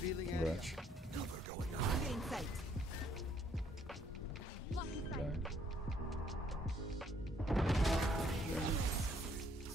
Revealing area. Rush. In sight.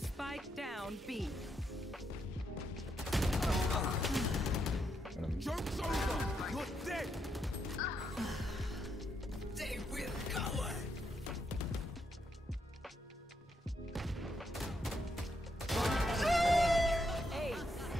Spike down B. Um, Joke's over! You're dead! They will cover.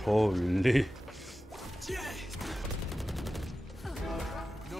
holy.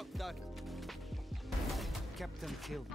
Shock dart. Captain killed.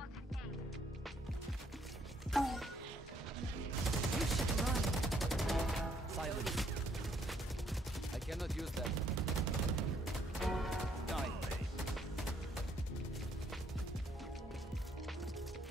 Silence. I cannot use that. Die.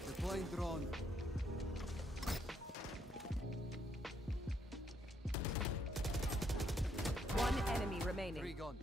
Deploying drone. One enemy Three gone.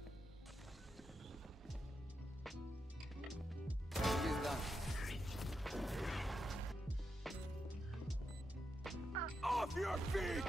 Your feet!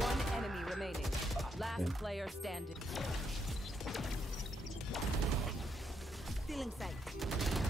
One enemy remaining. Last player standing. Still in sight.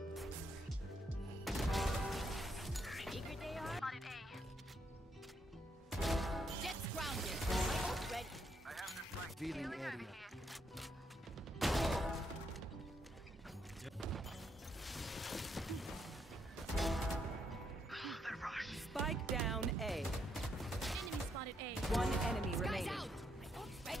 One enemy Guys remaining. out. My ult's ready.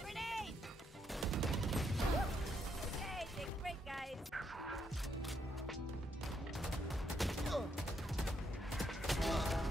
Grenade. Okay, take a break, guys.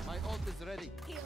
My ult is ready. Heal.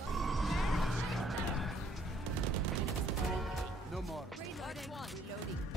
No more. Reloading. Reloading.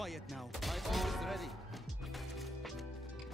Quiet now. My ult is ready.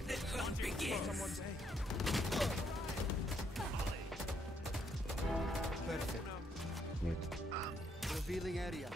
The hunt begins. Perfect. Mid. Revealing area.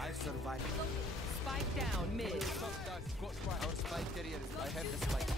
I've survived. Spike down mid. Our spike carrier is. I have the spike.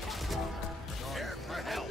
Prepare for help.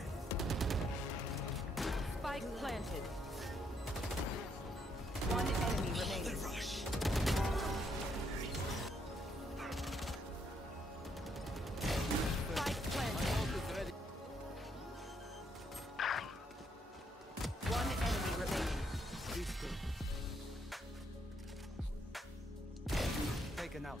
Taken out.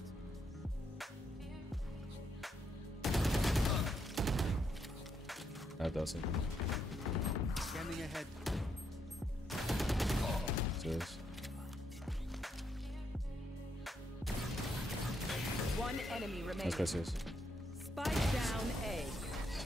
That doesn't. Scanning ahead. Says. One enemy That's remaining. what says. Spike down A.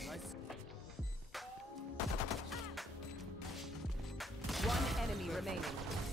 Nice. One enemy remaining.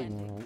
い。もの